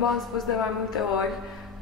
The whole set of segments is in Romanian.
cum am spus de mai multe ori,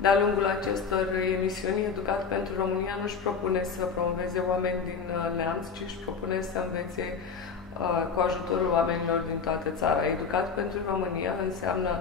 de-a lungul acestor emisiuni, Educat pentru România nu își propune să promoveze oameni din uh, neamț, ci își propune să învețe uh, cu ajutorul oamenilor din toată țara. Educat pentru România înseamnă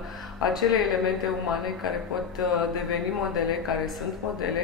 acele elemente umane care pot uh, deveni modele, care sunt modele,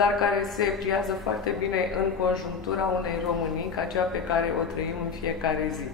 dar care se pliază foarte bine în conjunctura unei Românii, ca cea pe care o trăim în fiecare zi.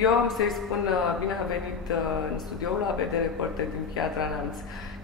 Eu am să-i spun bine a venit în studioul ABD Reporter din Piatra Neamț.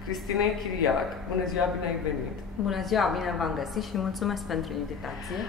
Cristinei Chiriac. Bună ziua, bine ai venit! Bună ziua, bine v-am găsit și mulțumesc pentru invitație.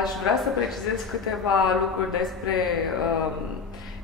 Aș vrea să precizez câteva lucruri despre uh,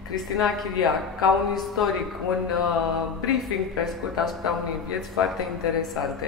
Cristina Chiriac, ca un istoric, un uh, briefing pe scurt asupra unei vieți foarte interesante.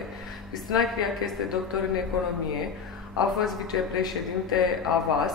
Cristina Chiriac este doctor în economie, a fost vicepreședinte AVAS,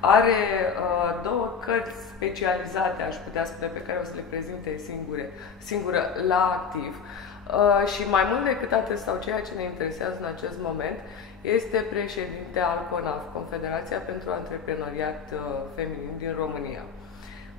are uh, două cărți specializate, aș putea spune, pe care o să le prezinte singure, singură la activ. Uh, Uh, și mai mult decât atât, sau ceea ce ne interesează în acest moment, este președinte al CONAF, Confederația pentru Antreprenoriat uh, Feminin din România.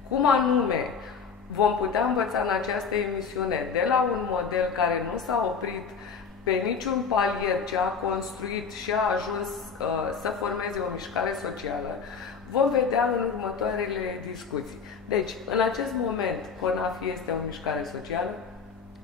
Cum anume vom putea învăța în această emisiune de la un model care nu s-a oprit pe niciun palier, ce a construit și a ajuns uh, să formeze o mișcare socială, vom vedea în următoarele discuții. Deci, în acest moment, CONAF este o mișcare socială,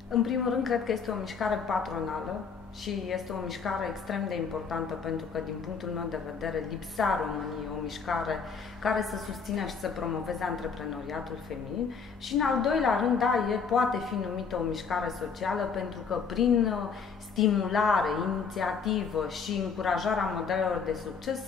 în primul rând, cred că este o mișcare patronală și este o mișcare extrem de importantă pentru că, din punctul meu de vedere, lipsa României o mișcare care să susțină și să promoveze antreprenoriatul feminin și, în al doilea rând, da, e, poate fi numită o mișcare socială pentru că prin uh, stimulare, inițiativă și încurajarea modelelor de succes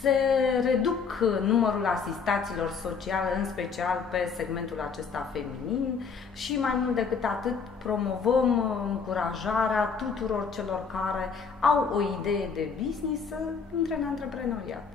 se reduc numărul asistaților sociale, în special pe segmentul acesta feminin și mai mult decât atât promovăm încurajarea tuturor celor care au o idee de business să intre în antreprenoriat.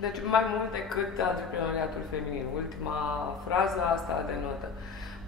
Deci mai mult decât antreprenoriatul feminin. Ultima frază asta denotă.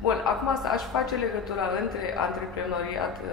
Bun, acum aș face legătura între antreprenoriat uh,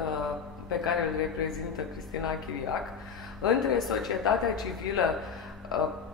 pe care îl reprezintă Cristina Chiriac, între societatea civilă Uh,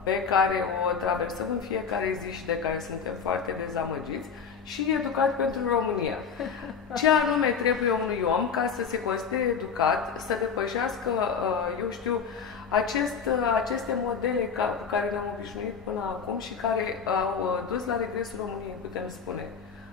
pe care o traversăm în fiecare zi și de care suntem foarte dezamăgiți și educat pentru România. Ce anume trebuie unui om ca să se considere educat, să depășească, uh, eu știu, acest, uh, aceste modele cu care ne-am obișnuit până acum și care au dus la regresul României, putem spune.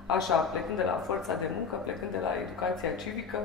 Așa, plecând de la forța de muncă, plecând de la educația civică,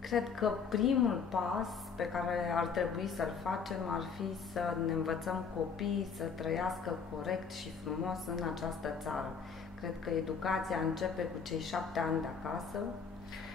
Cred că primul pas pe care ar trebui să-l facem ar fi să ne învățăm copiii să trăiască corect și frumos în această țară. Cred că educația începe cu cei șapte ani de acasă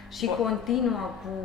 și Bun. continuă cu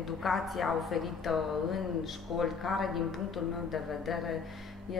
educația oferită în școli, care, din punctul meu de vedere,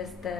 este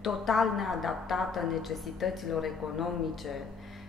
total neadaptată necesităților economice,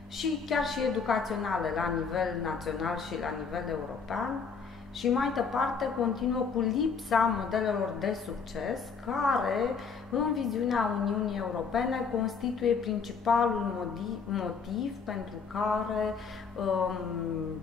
și chiar și educaționale la nivel național și la nivel european și mai departe continuă cu lipsa modelelor de succes care, în viziunea Uniunii Europene, constituie principalul motiv pentru care um,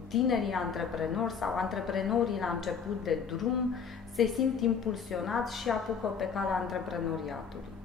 tinerii antreprenori sau antreprenorii la început de drum se simt impulsionați și apucă pe calea antreprenoriatului.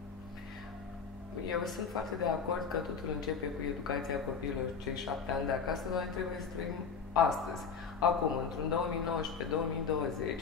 Eu sunt foarte de acord că totul începe cu educația copiilor cei șapte ani de acasă. Noi trebuie să trăim astăzi, acum, într-un 2019-2020,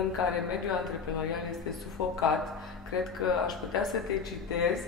în care mediul antreprenorial este sufocat. Cred că aș putea să te citez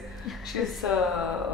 și să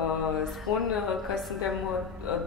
uh, spun că suntem uh,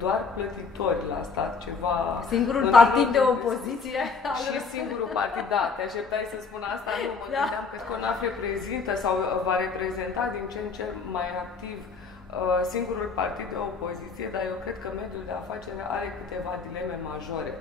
doar plătitori la stat, ceva... Singurul partid de opoziție. Și singurul partid, da, te așteptai să spun asta, nu mă da. gândeam că CONAF reprezintă sau va reprezenta din ce în ce mai activ uh, singurul partid de opoziție, dar eu cred că mediul de afaceri are câteva dileme majore.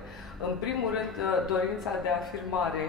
În primul rând, uh, dorința de afirmare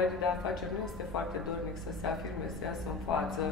mediul de afaceri nu este foarte dornic să se afirme, să iasă în față,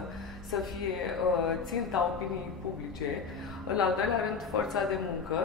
să fie uh, ținta opiniei publice, în al doilea rând forța de muncă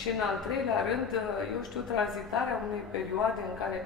și în al treilea rând, uh, eu știu, tranzitarea unei perioade în care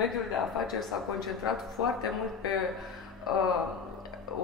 mediul de afaceri s-a concentrat foarte mult pe uh,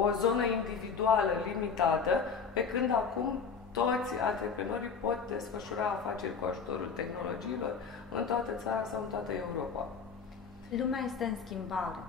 o zonă individuală limitată, pe când acum toți antreprenorii pot desfășura afaceri cu ajutorul tehnologiilor în toată țara sau în toată Europa. Lumea este în schimbare.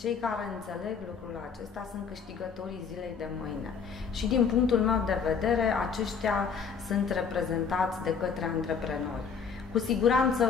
Cei care înțeleg lucrul acesta sunt câștigătorii zilei de mâine. Și din punctul meu de vedere, aceștia sunt reprezentați de către antreprenori. Cu siguranță,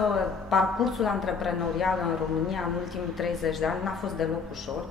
parcursul antreprenorial în România în ultimii 30 de ani n-a fost deloc ușor.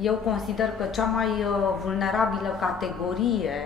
Eu consider că cea mai uh, vulnerabilă categorie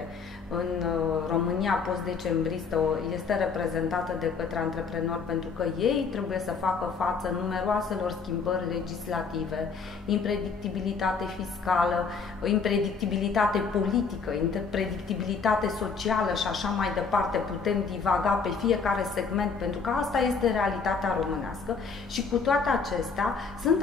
în uh, România post-decembristă este reprezentată de către antreprenori pentru că ei trebuie să facă față numeroaselor schimbări legislative, impredictibilitate fiscală, impredictibilitate politică, impredictibilitate socială și așa mai departe. Putem divaga pe fiecare segment pentru că asta este realitatea românească și cu toate acestea sunt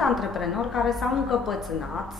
antreprenori care s-au încăpățânat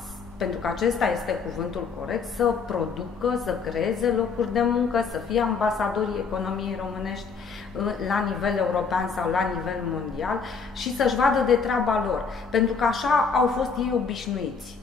pentru că acesta este cuvântul corect, să producă, să creeze locuri de muncă, să fie ambasadorii economiei românești uh, la nivel european sau la nivel mondial și să-și vadă de treaba lor. Pentru că așa au fost ei obișnuiți.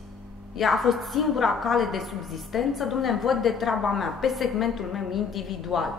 Ea a fost singura cale de subzistență, dumne, văd de treaba mea, pe segmentul meu individual.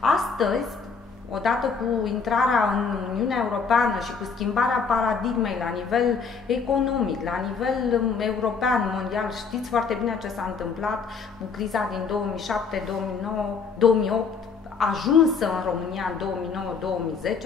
Astăzi, odată cu intrarea în Uniunea Europeană și cu schimbarea paradigmei la nivel economic, la nivel um, european, mondial, știți foarte bine ce s-a întâmplat cu criza din 2007, 2009, 2008, ajunsă în România în 2009-2010,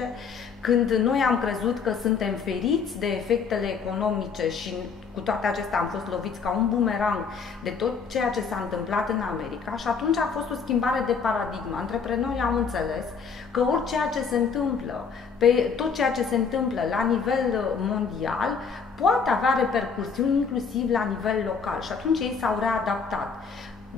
când noi am crezut că suntem feriți de efectele economice și cu toate acestea am fost loviți ca un bumerang de tot ceea ce s-a întâmplat în America și atunci a fost o schimbare de paradigmă. Antreprenorii au înțeles că orice ce se întâmplă, pe tot ceea ce se întâmplă la nivel uh, mondial, poate avea repercusiuni inclusiv la nivel local și atunci ei s-au readaptat.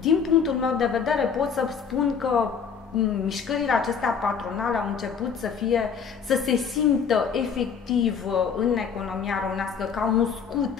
Din punctul meu de vedere pot să spun că mm, mișcările acestea patronale au început să fie, să se simtă efectiv uh, în economia românească ca un scut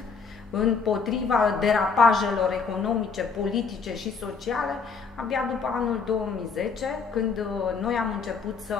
împotriva derapajelor economice, politice și sociale abia după anul 2010, când uh, noi am început să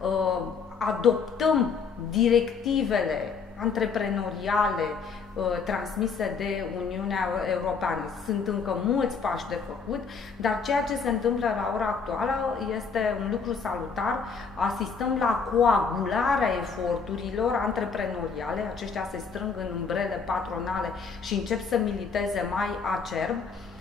uh, adoptăm directivele antreprenoriale uh, transmise de Uniunea Europeană. Sunt încă mulți pași de făcut, dar ceea ce se întâmplă la ora actuală este un lucru salutar. Asistăm la coagularea eforturilor antreprenoriale, aceștia se strâng în umbrele patronale și încep să militeze mai acerb uh,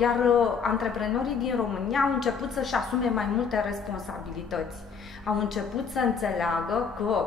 iar uh, antreprenorii din România au început să-și asume mai multe responsabilități. Au început să înțeleagă că,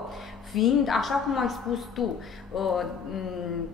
fiind, așa cum ai spus tu, uh,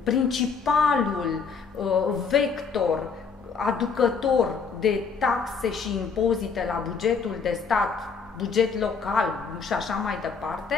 principalul uh, vector aducător de taxe și impozite la bugetul de stat buget local și așa mai departe,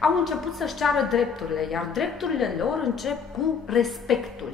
au început să-și ceară drepturile, iar drepturile lor încep cu respectul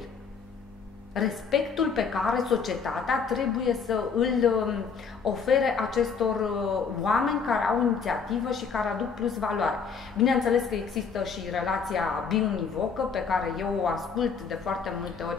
respectul pe care societatea trebuie să îl um, ofere acestor uh, oameni care au inițiativă și care aduc plus valoare. Bineînțeles că există și relația biunivocă pe care eu o ascult de foarte multe ori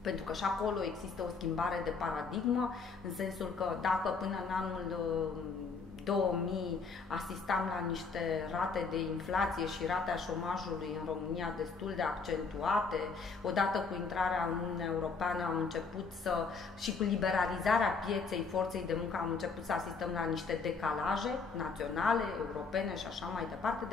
pentru că și acolo există o schimbare de paradigmă, în sensul că dacă până în anul uh, 2000 asistam la niște rate de inflație și ratea șomajului în România destul de accentuate. Odată cu intrarea în Uniunea Europeană am început să, și cu liberalizarea pieței forței de muncă am început să asistăm la niște decalaje naționale, europene și așa mai departe,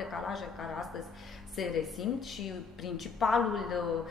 decalaje care astăzi se resimt și principalul, uh,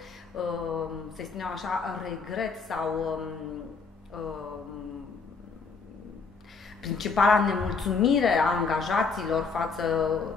uh, să spunem așa, regret sau um, um, Principala nemulțumire a angajaților față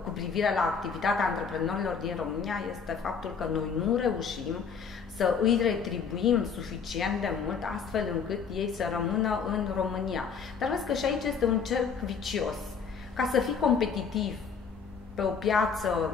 cu privire la activitatea antreprenorilor din România este faptul că noi nu reușim să îi retribuim suficient de mult astfel încât ei să rămână în România. Dar vezi că și aici este un cerc vicios. Ca să fii competitiv pe o piață,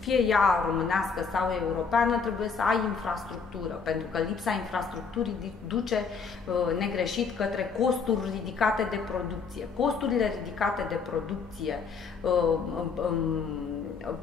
fie ea românească sau europeană, trebuie să ai infrastructură, pentru că lipsa infrastructurii duce uh, negreșit către costuri ridicate de producție. Costurile ridicate de producție uh, um,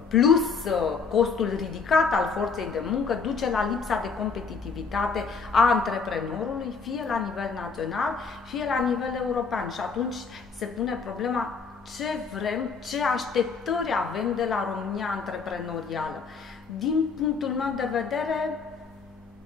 plus uh, costul ridicat al forței de muncă duce la lipsa de competitivitate a antreprenorului, fie la nivel național, fie la nivel european. Și atunci se pune problema ce vrem, ce așteptări avem de la România antreprenorială. Din punctul meu de vedere,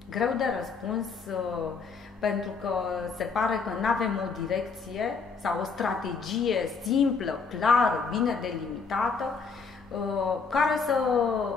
greu de răspuns, uh, pentru că se pare că nu avem o direcție sau o strategie simplă, clară, bine delimitată, uh, care să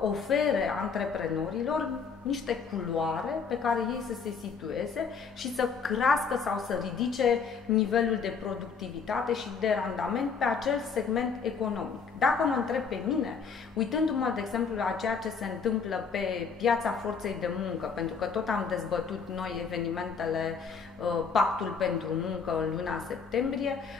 ofere antreprenorilor niște culoare pe care ei să se situeze și să crească sau să ridice nivelul de productivitate și de randament pe acel segment economic. Dacă mă întreb pe mine, uitându-mă, de exemplu, la ceea ce se întâmplă pe piața forței de muncă, pentru că tot am dezbătut noi evenimentele uh, Pactul pentru Muncă în luna septembrie,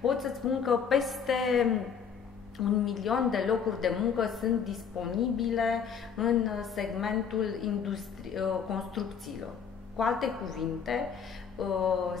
pot să spun că peste un milion de locuri de muncă sunt disponibile în segmentul industri- uh, construcțiilor. Cu alte cuvinte, uh,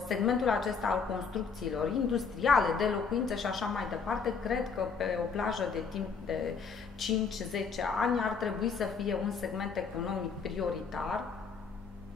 segmentul acesta al construcțiilor industriale, de locuințe și așa mai departe, cred că pe o plajă de timp de 5-10 ani ar trebui să fie un segment economic prioritar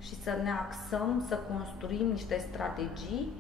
și să ne axăm să construim niște strategii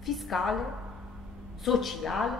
fiscale, sociale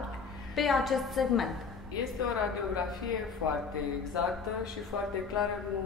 pe acest segment. Este o radiografie foarte exactă și foarte clară. Nu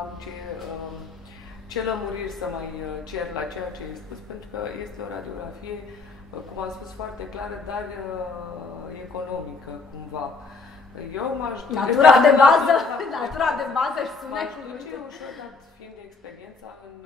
am ce, um, ce lămuriri să mai uh, cer la ceea ce ai spus, pentru că este o radiografie, uh, cum am spus, foarte clară, dar uh, economică, cumva. Eu m-aș Natura de bază, natura de bază și sună cu duce ușor, dat fiind experiența în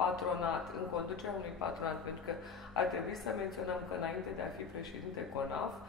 patronat, în conducerea unui patronat, pentru că ar trebui să menționăm că înainte de a fi președinte CONAF, uh,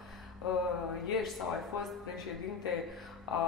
ești sau ai fost președinte a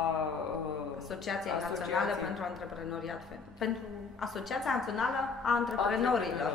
uh, Asociației Asociației Naționale pentru Antreprenoriat pentru Asociația Națională a Antreprenorilor.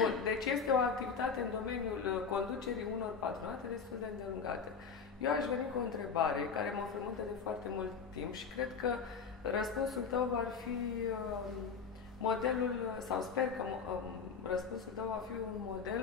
Bun, deci este o activitate în domeniul conducerii unor patronate destul de îndelungate. Eu aș veni cu o întrebare care mă frământă de foarte mult timp și cred că răspunsul tău va fi uh, modelul, sau sper că um, răspunsul tău va fi un model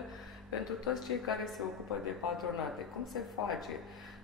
pentru toți cei care se ocupă de patronate. Cum se face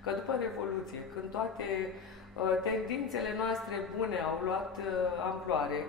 că după Revoluție, când toate uh, tendințele noastre bune au luat uh, amploare,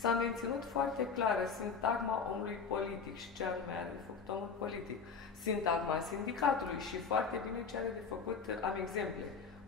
s-a menținut foarte clară sintagma omului politic și ce anume are de făcut omul politic, sintagma sindicatului și foarte bine ce are de făcut, am exemple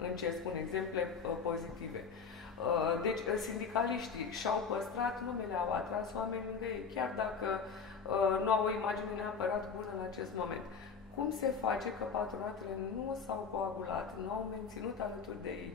în ce spun, exemple uh, pozitive. Uh, deci, sindicaliștii și-au păstrat numele, au atras oameni lângă ei, chiar dacă uh, nu au o imagine neapărat bună în acest moment. Cum se face că patronatele nu s-au coagulat, nu au menținut alături de ei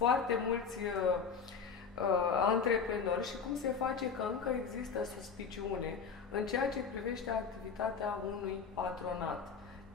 foarte mulți uh, uh, antreprenori și cum se face că încă există suspiciune în ceea ce privește activitatea unui patronat?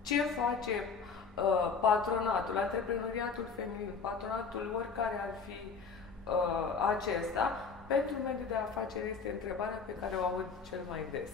Ce face uh, patronatul, antreprenoriatul feminin, patronatul oricare ar fi uh, acesta, pentru mediul de afaceri este întrebarea pe care o aud cel mai des.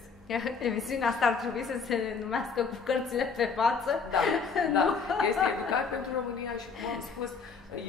Emisiunea asta ar trebui să se numească cu cărțile pe față. Da, da. Este educat pentru România și cum am spus,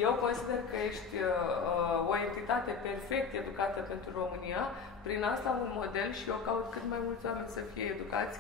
eu consider că ești uh, o entitate perfect educată pentru România, prin asta un model și eu caut cât mai mulți oameni să fie educați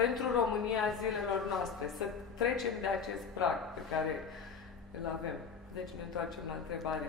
pentru România zilelor noastre, să trecem de acest prag pe care îl avem. Deci ne întoarcem la întrebare.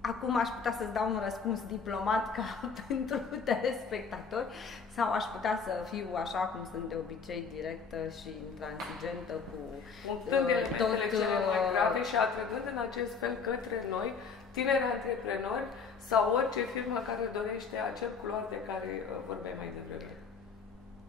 Acum aș putea să-ți dau un răspuns diplomat ca pentru telespectatori sau aș putea să fiu așa cum sunt de obicei directă și intransigentă cu Punctând uh, elementele tot, cele mai uh, grave și atrăgând în acest fel către noi tineri antreprenori sau orice firmă care dorește acel culoar de care uh, vorbeai mai devreme.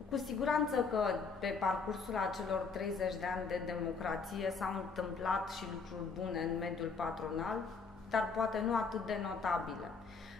Cu siguranță că pe parcursul acelor 30 de ani de democrație s-au întâmplat și lucruri bune în mediul patronal, dar poate nu atât de notabile.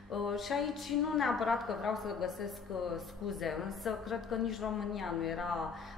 Uh, și aici nu neapărat că vreau să găsesc uh, scuze, însă cred că nici România nu era uh,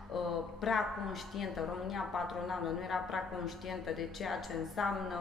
prea conștientă, România patronală nu era prea conștientă de ceea ce înseamnă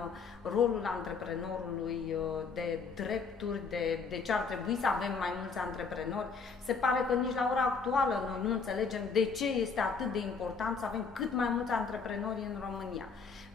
rolul antreprenorului, de drepturi, de, de ce ar trebui să avem mai mulți antreprenori. Se pare că nici la ora actuală noi nu înțelegem de ce este atât de important să avem cât mai mulți antreprenori în România.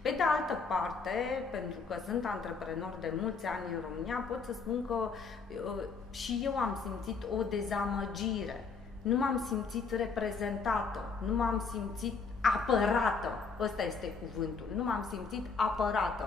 Pe de altă parte, pentru că sunt antreprenor de mulți ani în România, pot să spun că uh, și eu am simțit o dezamăgire. Nu m-am simțit reprezentată, nu m-am simțit apărată. Ăsta este cuvântul. Nu m-am simțit apărată.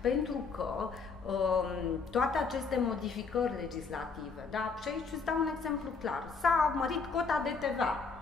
Pentru că um, toate aceste modificări legislative, da? și aici îți dau un exemplu clar, s-a mărit cota de TVA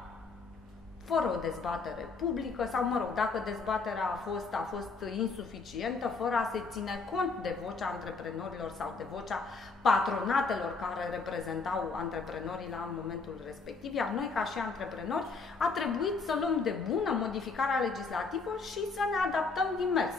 fără o dezbatere publică sau, mă rog, dacă dezbaterea a fost, a fost insuficientă, fără a se ține cont de vocea antreprenorilor sau de vocea patronatelor care reprezentau antreprenorii la momentul respectiv, iar noi, ca și antreprenori, a trebuit să luăm de bună modificarea legislativă și să ne adaptăm din mers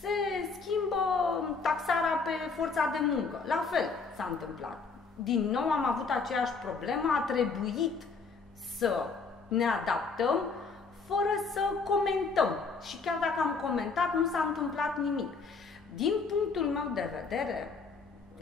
se schimbă taxarea pe forța de muncă. La fel s-a întâmplat. Din nou am avut aceeași problemă, a trebuit să ne adaptăm fără să comentăm. Și chiar dacă am comentat, nu s-a întâmplat nimic. Din punctul meu de vedere,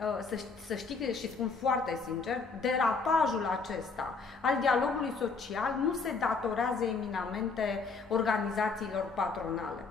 uh, să, să știi și spun foarte sincer, derapajul acesta al dialogului social nu se datorează eminamente organizațiilor patronale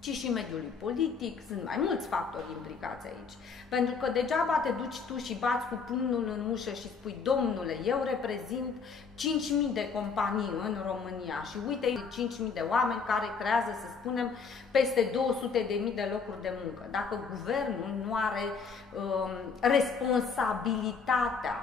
ci și mediului politic, sunt mai mulți factori implicați aici. Pentru că degeaba te duci tu și bați cu pumnul în ușă și spui, domnule, eu reprezint 5.000 de companii în România și uite 5.000 de oameni care creează, să spunem, peste 200.000 de locuri de muncă. Dacă guvernul nu are um, responsabilitatea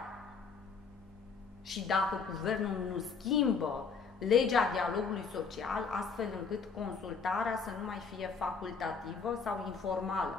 și dacă guvernul nu schimbă legea dialogului social, astfel încât consultarea să nu mai fie facultativă sau informală.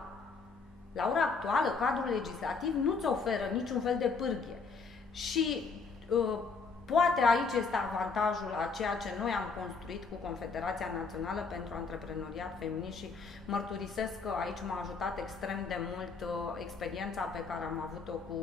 La ora actuală, cadrul legislativ nu-ți oferă niciun fel de pârghie și uh, Poate aici este avantajul a ceea ce noi am construit cu Confederația Națională pentru Antreprenoriat Feminin și mărturisesc că aici m-a ajutat extrem de mult uh, experiența pe care am avut-o cu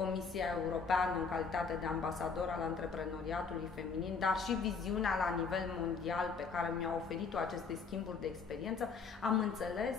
Comisia Europeană în calitate de ambasador al antreprenoriatului feminin, dar și viziunea la nivel mondial pe care mi-a oferit-o aceste schimburi de experiență, am înțeles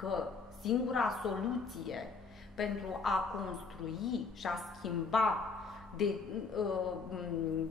că singura soluție pentru a construi și a schimba de uh,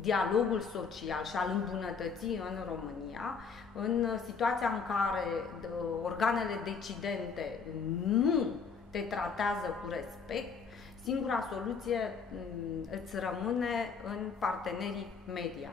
dialogul social și al îmbunătății în România, în situația în care uh, organele decidente nu te tratează cu respect, singura soluție um, îți rămâne în partenerii media.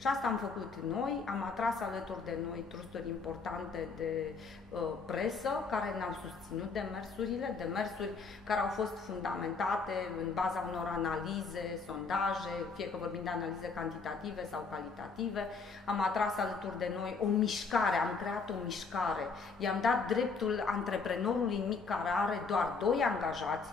Și asta am făcut noi, am atras alături de noi trusturi importante de uh, presă care ne-au susținut demersurile, demersuri care au fost fundamentate în baza unor analize, sondaje, fie că vorbim de analize cantitative sau calitative. Am atras alături de noi o mișcare, am creat o mișcare. I-am dat dreptul antreprenorului mic care are doar doi angajați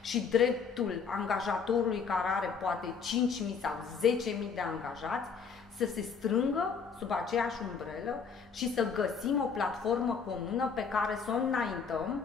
și dreptul angajatorului care are poate 5.000 sau 10.000 de angajați să se strângă sub aceeași umbrelă și să găsim o platformă comună pe care să o înaintăm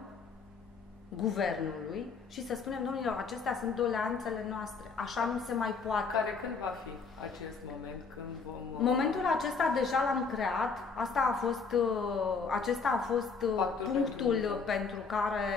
guvernului și să spunem, domnilor, acestea sunt doleanțele noastre, așa nu se mai poate. Care când va fi acest moment? Când vom... Uh, Momentul acesta deja l-am creat, asta a fost, uh, acesta a fost uh, Factul punctul pentru, pentru care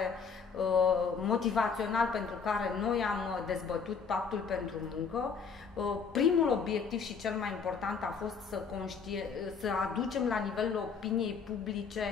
motivațional pentru care noi am dezbătut pactul pentru muncă. Uh, primul obiectiv și cel mai important a fost să, conștie, să aducem la nivelul opiniei publice,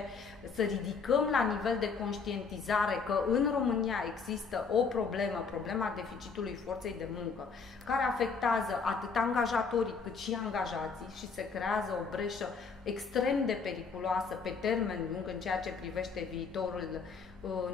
să ridicăm la nivel de conștientizare că în România există o problemă, problema deficitului forței de muncă, care afectează atât angajatorii cât și angajații și se creează o breșă extrem de periculoasă pe termen lung în ceea ce privește viitorul uh,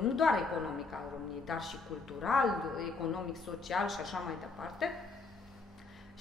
nu doar economic al României, dar și cultural, economic, social și așa mai departe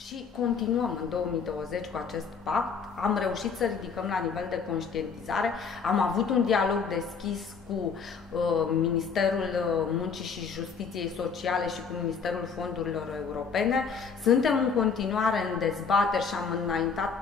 și continuăm în 2020 cu acest pact. Am reușit să ridicăm la nivel de conștientizare. Am avut un dialog deschis cu uh, Ministerul uh, Muncii și Justiției Sociale și cu Ministerul Fondurilor Europene. Suntem în continuare în dezbateri și am înaintat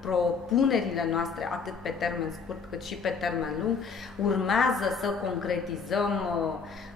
propunerile noastre atât pe termen scurt cât și pe termen lung. Urmează să concretizăm uh, Uh,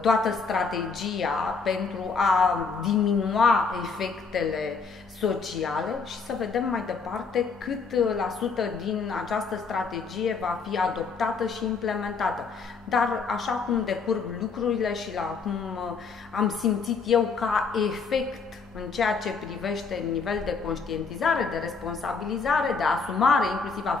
toată strategia pentru a diminua efectele sociale și să vedem mai departe cât uh, la sută din această strategie va fi adoptată și implementată. Dar așa cum decurg lucrurile și la cum uh, am simțit eu ca efect în ceea ce privește nivel de conștientizare, de responsabilizare, de asumare inclusiv a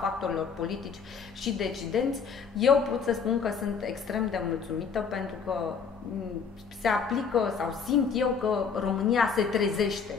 factorilor politici și decidenți, eu pot să spun că sunt extrem de mulțumită pentru că mm, se aplică sau simt eu că România se trezește.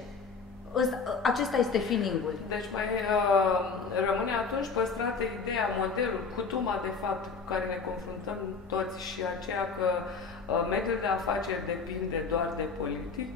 Acesta este feeling-ul. Deci mai uh, rămâne atunci păstrată ideea, modelul, cutuma de fapt cu care ne confruntăm toți și aceea că uh, mediul de afaceri depinde doar de politic,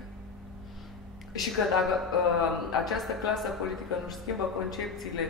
și că dacă uh, această clasă politică nu schimbă concepțiile,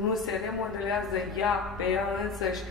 nu se remodelează ea pe ea însăși,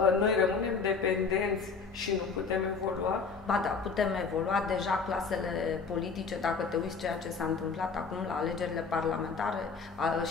Uh, noi rămânem dependenți și nu putem evolua? Ba da, putem evolua. Deja clasele politice, dacă te uiți ceea ce s-a întâmplat acum la alegerile parlamentare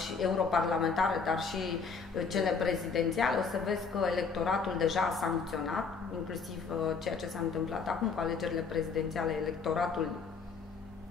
și europarlamentare, dar și uh, cele prezidențiale, o să vezi că electoratul deja a sancționat, inclusiv uh, ceea ce s-a întâmplat acum cu alegerile prezidențiale, electoratul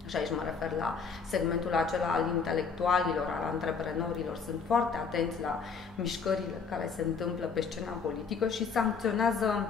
și aici mă refer la segmentul acela al intelectualilor, al antreprenorilor, sunt foarte atenți la mișcările care se întâmplă pe scena politică și sancționează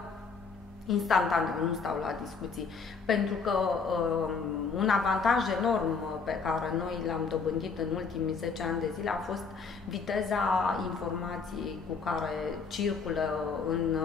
instantaneu, nu stau la discuții, pentru că uh, un avantaj enorm pe care noi l-am dobândit în ultimii 10 ani de zile a fost viteza informației cu care circulă în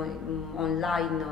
online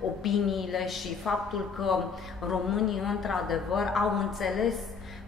opiniile și faptul că românii într-adevăr au înțeles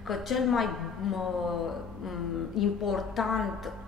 că cel mai uh, important Um,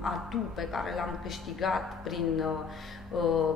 atu pe care l-am câștigat prin uh, uh,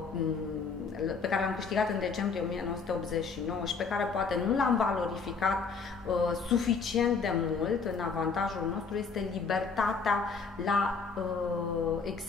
pe care l-am câștigat în decembrie 1989 și pe care poate nu l-am valorificat uh, suficient de mult în avantajul nostru este libertatea la,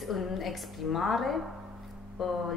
în exprimare,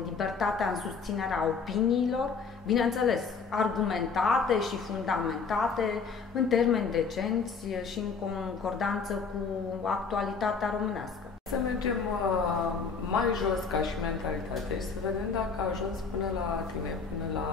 libertatea în susținerea opiniilor, bineînțeles, argumentate și fundamentate în termeni decenți și în concordanță cu actualitatea românească. Să mergem uh, mai jos ca și mentalitate și să vedem dacă a ajuns până la tine, până la,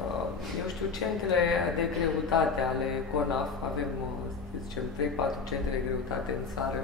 uh, eu știu, centrele de greutate ale CONAF. Avem, uh, să zicem, 3-4 centre de greutate în țară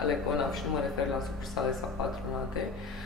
ale CONAF și nu mă refer la sucursale sau patronate. Uh, Uh,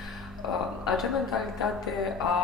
acea mentalitate a,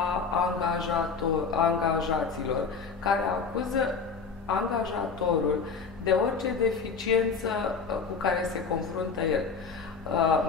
angajator, a angajaților care acuză angajatorul de orice deficiență uh, cu care se confruntă el. Uh,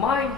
mai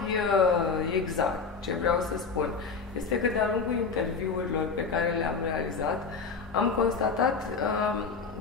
exact, ce vreau să spun, este că de-a lungul interviurilor pe care le-am realizat, am constatat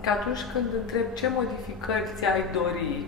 că atunci când întreb ce modificări ți-ai dori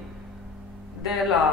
de la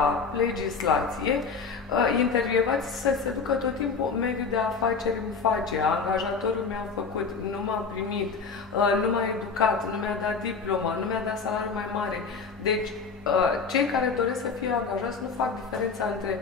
legislație, uh, intervievați să se ducă tot timpul mediul de afaceri îmi face, angajatorul mi-a făcut, nu m-a primit, uh, nu m-a educat, nu mi-a dat diploma, nu mi-a dat salariu mai mare. Deci, uh, cei care doresc să fie angajați nu fac diferența între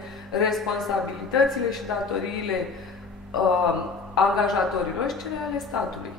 responsabilitățile și datoriile angajatorilor și cele ale statului.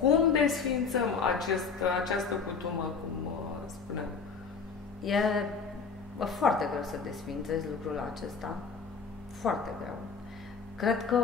Cum desfințăm acest, această cutumă, cum spuneam? E foarte greu să desfințezi lucrul acesta. Foarte greu. Cred că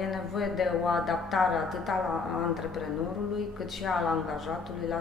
e nevoie de o adaptare atât a antreprenorului cât și al angajatului la,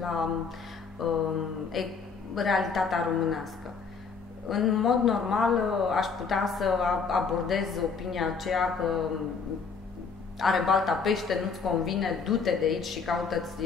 la um, e, realitatea românească. În mod normal aș putea să abordez opinia aceea că are balta pește, nu-ți convine, du-te de aici și caută-ți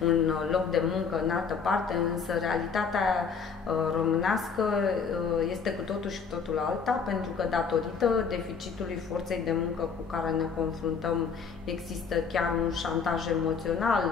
un loc de muncă în altă parte, însă realitatea uh, românească uh, este cu totul și cu totul alta, pentru că datorită deficitului forței de muncă cu care ne confruntăm, există chiar un șantaj emoțional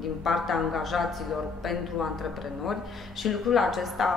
din partea angajaților pentru antreprenori și lucrul acesta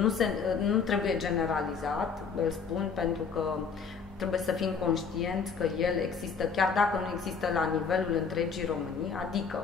nu, se, nu trebuie generalizat, îl spun pentru că trebuie să fim conștienți că el există, chiar dacă nu există la nivelul întregii Românii, adică,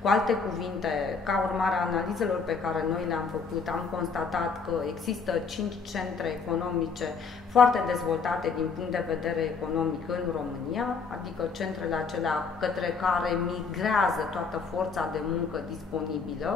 cu alte cuvinte, ca urmare a analizelor pe care noi le-am făcut, am constatat că există cinci centre economice foarte dezvoltate din punct de vedere economic în România, adică centrele acelea către care migrează toată forța de muncă disponibilă,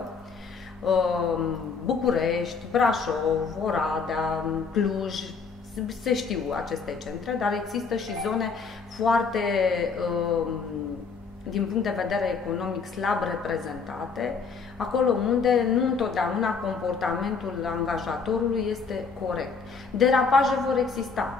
um, București, Brașov, Oradea, Cluj, se știu aceste centre, dar există și zone foarte, um, din punct de vedere economic, slab reprezentate, acolo unde nu întotdeauna comportamentul angajatorului este corect. Derapaje vor exista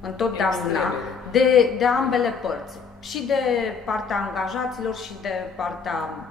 întotdeauna de, de ambele părți, și de partea angajaților și de partea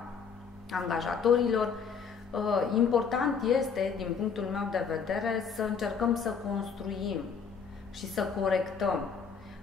angajatorilor Uh, important este, din punctul meu de vedere, să încercăm să construim și să corectăm,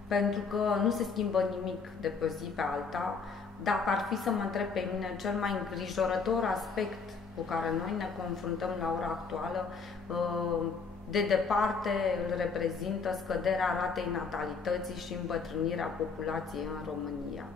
pentru că nu se schimbă nimic de pe zi pe alta. Dacă ar fi să mă întreb pe mine, cel mai îngrijorător aspect cu care noi ne confruntăm la ora actuală, uh, de departe îl reprezintă scăderea ratei natalității și îmbătrânirea populației în România.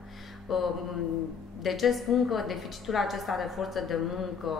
Uh, de ce spun că deficitul acesta de forță de muncă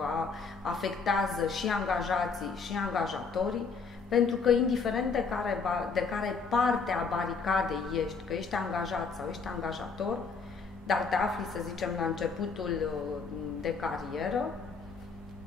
afectează și angajații și angajatorii? pentru că indiferent de care, de care parte a baricadei ești, că ești angajat sau ești angajator, dar te afli, să zicem, la începutul uh, de carieră,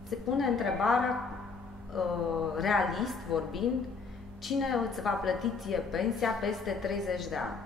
se pune întrebarea, uh, realist vorbind, cine îți va plăti ție pensia peste 30 de ani?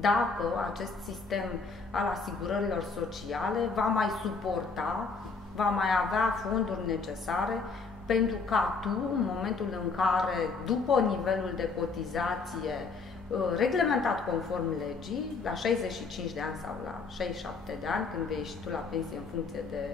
Dacă acest sistem al asigurărilor sociale va mai suporta, va mai avea fonduri necesare pentru ca tu, în momentul în care, după nivelul de cotizație uh, reglementat conform legii, la 65 de ani sau la 67 de ani, când vei ieși tu la pensie în funcție de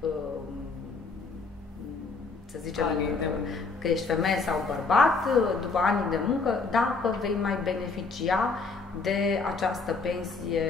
uh, să zicem de că ești femeie sau bărbat, uh, după ani de muncă, dacă vei mai beneficia de această pensie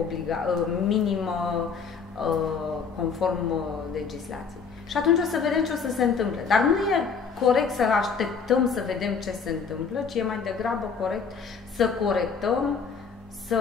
obliga, minimă conform legislației. Și atunci o să vedem ce o să se întâmple. Dar nu e corect să așteptăm să vedem ce se întâmplă, ci e mai degrabă corect să corectăm, să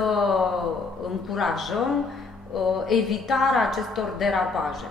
încurajăm uh, evitarea acestor derapaje.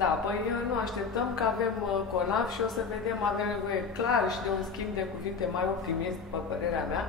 Da, păi nu așteptăm că avem uh, CONAF și o să vedem, avem nevoie clar și de un schimb de cuvinte mai optimist, după părerea mea.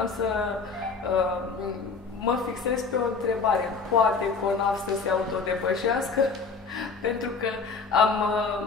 Am să uh, mă fixez pe o întrebare. Poate CONAF să se autodepășească? Pentru că am, uh,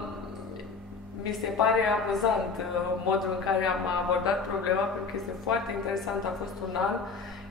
mi se pare amuzant uh, modul în care am abordat problema, pentru că este foarte interesant. A fost un an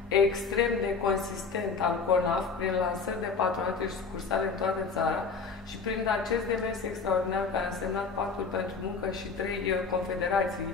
extrem de consistent al CONAF prin lansări de patronate și sucursale în toată țara și prin acest demers extraordinar care a însemnat pactul pentru muncă și trei uh, confederații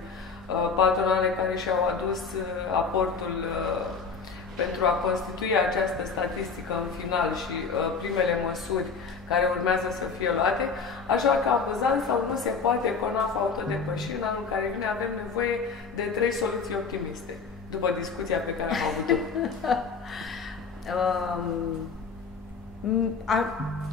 patronale care și-au adus aportul pentru a constitui această statistică în final și primele măsuri care urmează să fie luate, așa că amuzant sau nu se poate CONAF autodepăși în anul care vine avem nevoie de trei soluții optimiste, după discuția pe care am avut-o. um,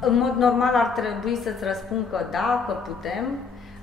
în mod normal ar trebui să-ți răspund că da, că putem,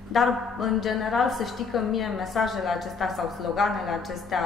dar în general să știi că mie mesajele acestea sau sloganele acestea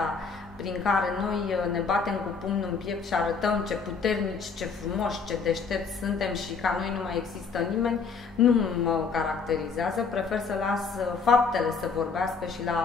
prin care noi uh, ne batem cu pumnul în piept și arătăm ce puternici, ce frumoși, ce deștepți suntem și ca noi nu mai există nimeni, nu mă caracterizează. Prefer să las uh, faptele să vorbească și la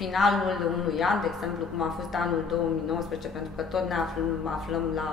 finalul unui an, de exemplu, cum a fost anul 2019, pentru că tot ne aflăm, aflăm la,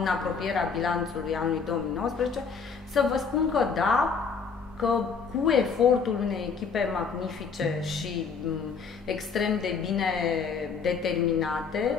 în apropierea bilanțului anului 2019, să vă spun că da, că cu efortul unei echipe magnifice și mm, extrem de bine determinate,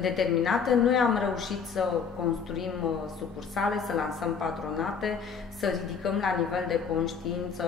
determinate, noi am reușit să construim uh, sucursale, să lansăm patronate, să ridicăm la nivel de conștiință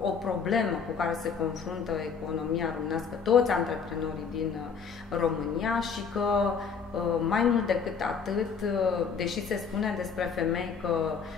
o problemă cu care se confruntă economia românească, toți antreprenorii din uh, România și că uh, mai mult decât atât, deși se spune despre femei că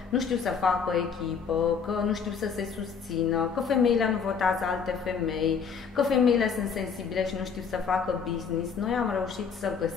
nu știu să facă echipă, că nu știu să se susțină, că femeile nu votează alte femei, că femeile sunt sensibile și nu știu să facă business, noi am reușit să găsim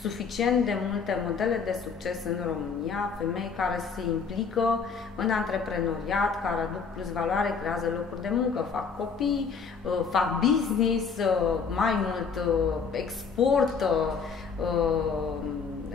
suficient de multe modele de succes în România, femei care se implică în antreprenoriat, care aduc plus valoare, creează locuri de muncă, fac copii, uh, fac business, uh, mai mult uh, exportă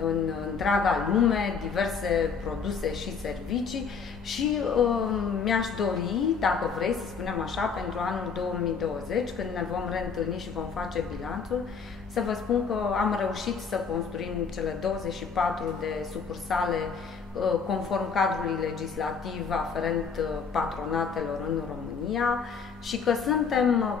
în întreaga lume diverse produse și servicii și uh, mi-aș dori, dacă vrei să spunem așa, pentru anul 2020, când ne vom reîntâlni și vom face bilanțul, să vă spun că am reușit să construim cele 24 de sucursale uh, conform cadrului legislativ aferent uh, patronatelor în România și că suntem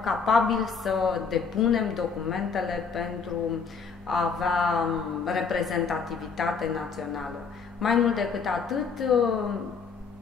capabili să depunem documentele pentru a avea um, reprezentativitate națională. Mai mult decât atât,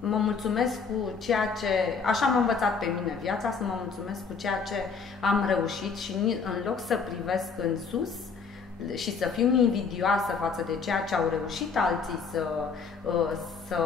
mă mulțumesc cu ceea ce, așa m-a învățat pe mine viața, să mă mulțumesc cu ceea ce am reușit și în loc să privesc în sus și să fiu invidioasă față de ceea ce au reușit alții să, uh, să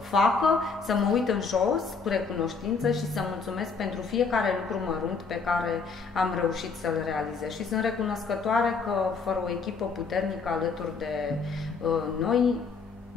facă, să mă uit în jos cu recunoștință și să mulțumesc pentru fiecare lucru mărunt pe care am reușit să-l realizez. Și sunt recunoscătoare că fără o echipă puternică alături de uh, noi,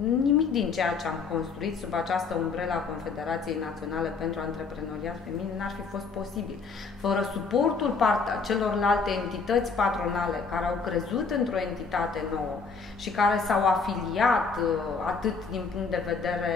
Nimic din ceea ce am construit sub această umbrela Confederației Naționale pentru Antreprenoriat Feminin n-ar fi fost posibil. Fără suportul partea celorlalte entități patronale care au crezut într-o entitate nouă și care s-au afiliat uh, atât din punct de vedere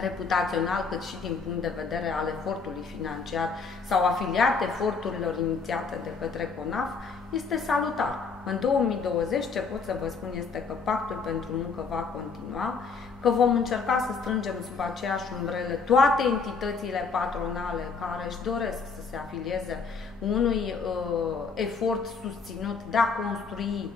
reputațional, cât și din punct de vedere al efortului financiar sau afiliat eforturilor inițiate de către CONAF, este salutar. În 2020, ce pot să vă spun este că pactul pentru muncă va continua, că vom încerca să strângem sub aceeași umbrele toate entitățile patronale care își doresc să se afilieze unui uh, efort susținut de a construi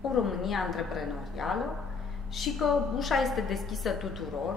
o România antreprenorială și că ușa este deschisă tuturor,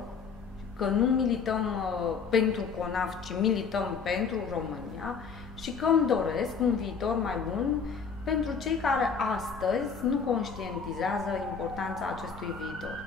că nu milităm uh, pentru CONAF, ci milităm pentru România și că îmi doresc un viitor mai bun pentru cei care astăzi nu conștientizează importanța acestui viitor.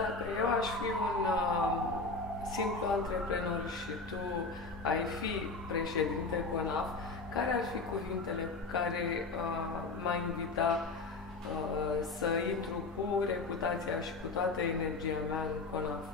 Dacă eu aș fi un uh, simplu antreprenor și tu ai fi președinte CONAF, care ar fi cuvintele cu care uh, m-ai invita uh, să intru cu reputația și cu toată energia mea în CONAF?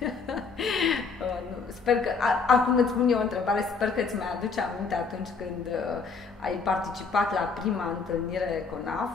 uh, nu, sper că, a, acum îți spun eu o întrebare, sper că îți mai aduce aminte atunci când uh, ai participat la prima întâlnire CONAF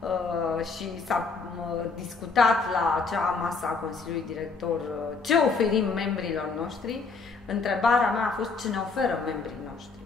uh, și s-a uh, discutat la acea masă a Consiliului Director uh, ce oferim membrilor noștri. Întrebarea mea a fost ce ne oferă membrii noștri.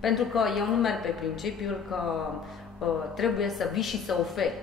Pentru că eu nu merg pe principiul că uh, trebuie să vii și să oferi.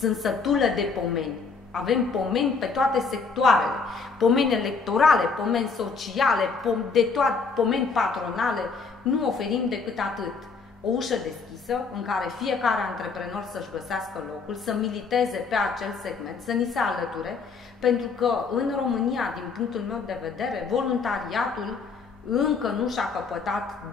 Sunt sătulă de pomeni avem pomeni pe toate sectoarele, pomeni electorale, pomeni sociale, pom de toate, pomeni patronale. Nu oferim decât atât. O ușă deschisă în care fiecare antreprenor să-și găsească locul, să militeze pe acel segment, să ni se alăture, pentru că în România, din punctul meu de vedere, voluntariatul încă nu și-a căpătat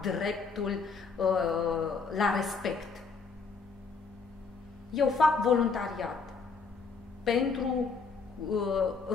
dreptul uh, la respect. Eu fac voluntariat pentru uh,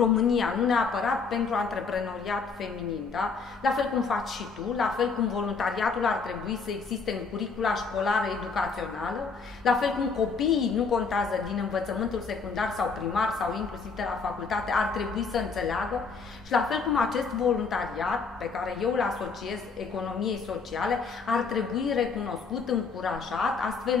România, nu neapărat pentru antreprenoriat feminin. Da? La fel cum faci și tu, la fel cum voluntariatul ar trebui să existe în curicula școlară educațională, la fel cum copiii nu contează din învățământul secundar sau primar sau inclusiv de la facultate, ar trebui să înțeleagă și la fel cum acest voluntariat pe care eu îl asociez economiei sociale ar trebui recunoscut, încurajat, astfel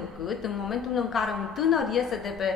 încât în momentul în care un tânăr iese de pe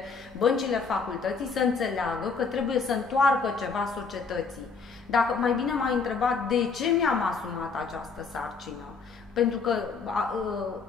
băncile facultății să înțeleagă că trebuie să întoarcă ceva societății. Dacă mai bine m-ai întrebat de ce mi-am asumat această sarcină, pentru că a,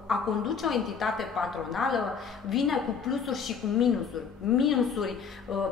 a conduce o entitate patronală vine cu plusuri și cu minusuri. Minusuri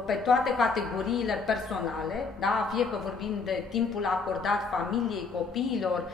pe toate categoriile personale, da? fie că vorbim de timpul acordat familiei, copiilor,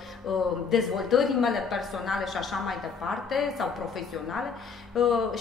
dezvoltării mele personale și așa mai departe, sau profesionale,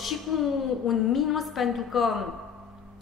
și cu un minus pentru că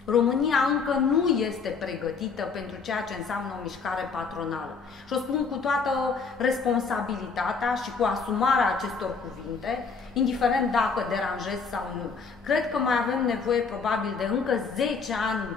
România încă nu este pregătită pentru ceea ce înseamnă o mișcare patronală. Și o spun cu toată responsabilitatea și cu asumarea acestor cuvinte, indiferent dacă deranjez sau nu. Cred că mai avem nevoie probabil de încă 10 ani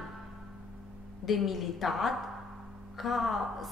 de militat ca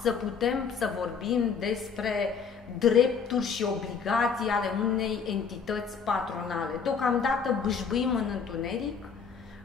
să putem să vorbim despre drepturi și obligații ale unei entități patronale. Deocamdată bâșbâim în întuneric,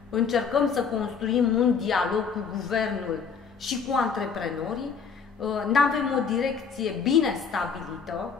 încercăm să construim un dialog cu guvernul și cu antreprenorii, uh, nu avem o direcție bine stabilită,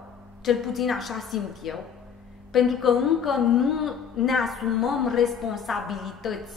cel puțin așa simt eu, pentru că încă nu ne asumăm responsabilități,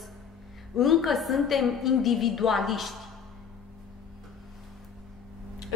încă suntem individualiști.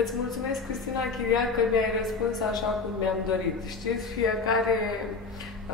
Îți mulțumesc, Cristina Chirian, că mi-ai răspuns așa cum mi-am dorit. Știți, fiecare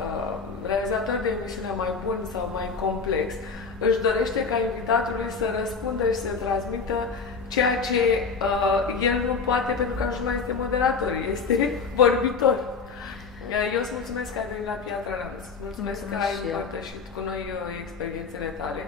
Uh, realizator de emisiune mai bun sau mai complex își dorește ca invitatului să răspundă și să transmită ceea ce uh, el nu poate pentru că nu mai este moderator, este vorbitor. Uh, eu îți mulțumesc că ai venit la Piatra Rams, mulțumesc, mulțumesc că ai împărtășit cu noi uh, experiențele tale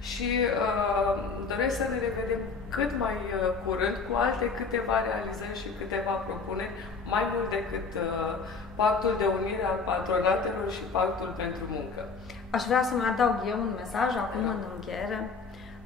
și uh, doresc să ne revedem cât mai uh, curând cu alte câteva realizări și câteva propuneri, mai mult decât uh, pactul de unire al patronatelor și pactul pentru muncă. Aș vrea să mai adaug eu un mesaj acum da. în încheiere,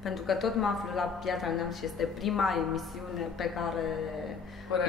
pentru că tot mă aflu la Piatra Neamț și este prima emisiune pe care,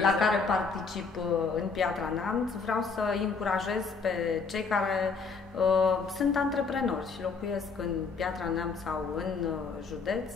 la care particip uh, în Piatra Neamț. Vreau să încurajez pe cei care uh, sunt antreprenori și locuiesc în Piatra Neamț sau în uh, județ,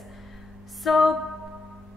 să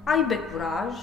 aibă curaj,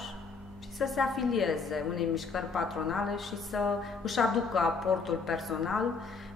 să se afilieze unei mișcări patronale și să își aducă aportul personal,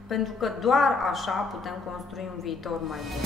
pentru că doar așa putem construi un viitor mai bun.